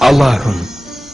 Allah'ım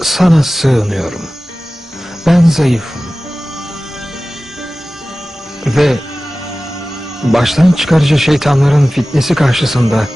sana sığınıyorum. Ben zayıfım. Ve baştan çıkarıcı şeytanların fitnesi karşısında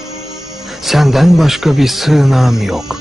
senden başka bir sığınağım yok.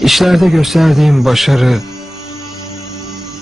İşlerde gösterdiğim başarı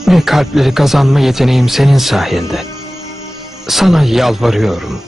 ve kalpleri kazanma yeteneğim senin sayende. Sana yalvarıyorum.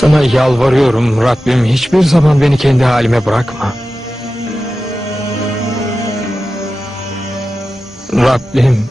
Sana yalvarıyorum Rabbim hiçbir zaman beni kendi halime bırakma. Rabbim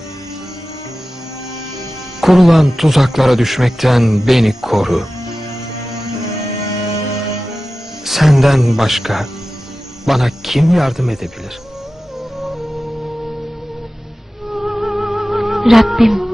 kurulan tuzaklara düşmekten beni koru. Senden başka bana kim yardım edebilir? Rabbim,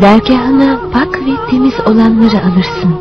dergahına pak ve temiz olanları alırsın.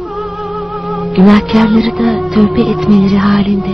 Günahkarları da tövbe etmeleri halinde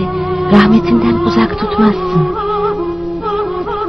rahmetinden uzak tutmazsın.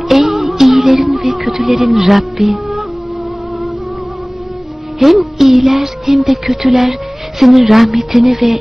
Ey iyilerin ve kötülerin Rabbi! Hem iyiler hem de kötüler senin rahmetine ve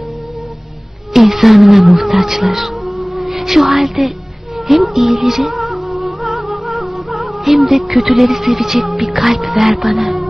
ihsanına muhtaçlar. Şu halde hem iyileri hem de kötüleri sevecek bir kalp ver bana.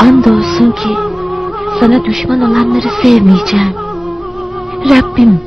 Andolsun ki sana düşman olanları sevmeyeceğim. Rabbim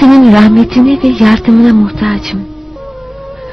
senin rahmetine ve yardımına muhtacım.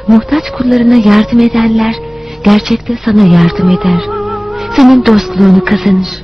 Muhtaç kullarına yardım edenler gerçekte sana yardım eder. Senin dostluğunu kazanır.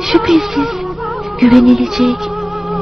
Şüphesiz güvenilecek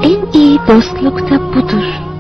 en iyi dostluk da budur.